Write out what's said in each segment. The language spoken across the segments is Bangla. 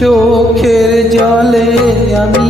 চোখের জলে আমি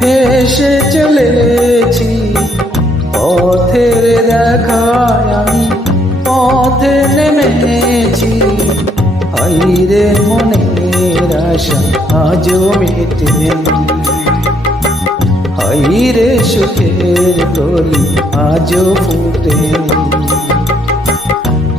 ভেসে চলেছি। পথের দেখায় আমি পথে নেমেছি। হাইরে মনের আশা আজও মেটেনি হাইরে সুখের কলি আজও ফুটেনি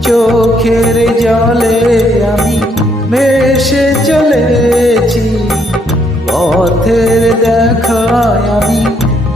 চোখের জলে আমি পথের দেখায় আমি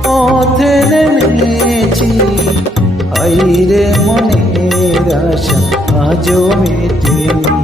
পথে নেমেছি আইরে মনের আশা আজও মেটেনি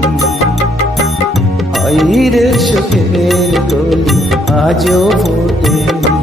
আইরে সুখের গলি আজও ফোটেনি